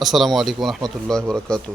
আসসালামু আলাইকুম রহমতুল্লাহ বরকাত।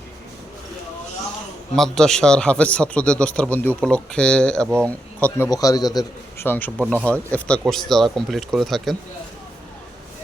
মাদ্রাসার হাফেজ ছাত্রদের দস্তারবন্দি উপলক্ষে এবং খতমে বোখারি যাদের স্বয়ংসম্পন্ন হয় এফতা কোর্স যারা কমপ্লিট করে থাকেন,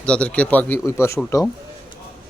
যাদেরকে পাগড়ি ওই পাশ উল্টাও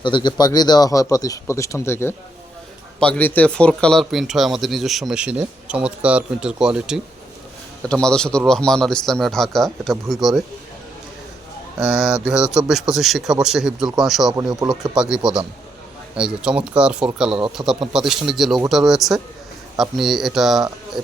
তাদেরকে পাগড়ি দেওয়া হয় প্রতি- প্রতিষ্ঠান থেকে, পাগড়িতে ফোর কালার প্রিন্ট হয় আমাদের নিজস্ব মেশিনে চমৎকার প্রিন্টের কোয়ালিটি এটা মাদাসাতুর রহমান আল ইসলামিয়া ঢাকা, এটা ভুই করে। দুই হাজার চব্বিশ পঁচিশ শিক্ষাবর্ষে হিফজুল কোরআন সমাপনী উপলক্ষে পাগড়ি প্রদান। এই যে চমৎকার ফোর কালার অর্থাৎ আপনার প্রাতিষ্ঠানিক যে লোগোটা রয়েছে, আপনি এটা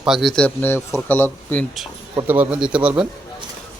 পাগড়িতে আপনি ফোর কালার প্রিন্ট করতে পারবেন, দিতে পারবেন,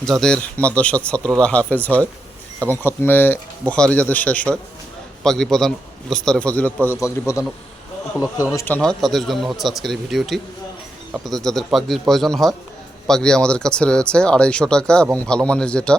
যাদের মাদ্রাসার ছাত্ররা হাফেজ হয় এবং খতমে বুখারি যাদের শেষ হয়, পাগড়ি প্রদান দস্তারে ফজিলত পাগড়ি প্রদান উপলক্ষে অনুষ্ঠান হয়, তাদের জন্য হচ্ছে আজকের এই ভিডিওটি। আপনাদের যাদের পাগড়ির প্রয়োজন হয়, পাগড়ি আমাদের কাছে রয়েছে আড়াইশো টাকা এবং ভালো মানের যেটা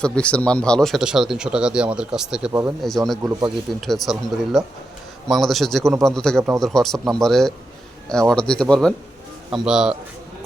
ফেব্রিক্সের মান ভালো, সেটা সাড়ে তিনশো টাকা দিয়ে আমাদের কাছ থেকে পাবেন। এই যে অনেকগুলো পাখি প্রিন্ট হয়েছে, আলহামদুলিল্লাহ। বাংলাদেশের যে কোনো প্রান্ত থেকে আপনি আমাদের হোয়াটসঅ্যাপ নাম্বারে অর্ডার দিতে পারবেন। আমরা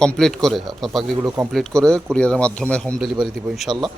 কমপ্লিট করে, আপনার পাগড়িগুলো কমপ্লিট করে কুরিয়ারের মাধ্যমে হোম ডেলিভারি দিব ইনশাল্লাহ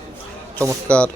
চমৎকার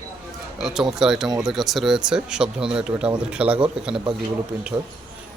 চমৎকার আইটেম আমাদের কাছে রয়েছে। সব ধরনের আইটেম এটা আমাদের খেলাঘর, এখানে পাগড়িগুলো প্রিন্ট হয়।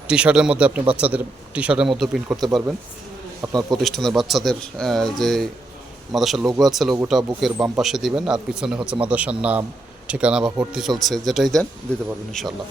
টি শার্টের মধ্যে আপনি বাচ্চাদের টি শার্টের মধ্যে প্রিন্ট করতে পারবেন। আপনার প্রতিষ্ঠানের বাচ্চাদের যে মাদ্রাসার লোগো আছে লোগোটা বুকের বাম পাশে দিবেন, আর পিছনে হচ্ছে মাদ্রাসার নাম, ঠিকানা বা ভর্তি চলছে, যেটাই দেন দিতে পারবেন ইনশাল্লাহ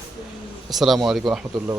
আসসালামু আলাইকুম রহমতুল্লাহ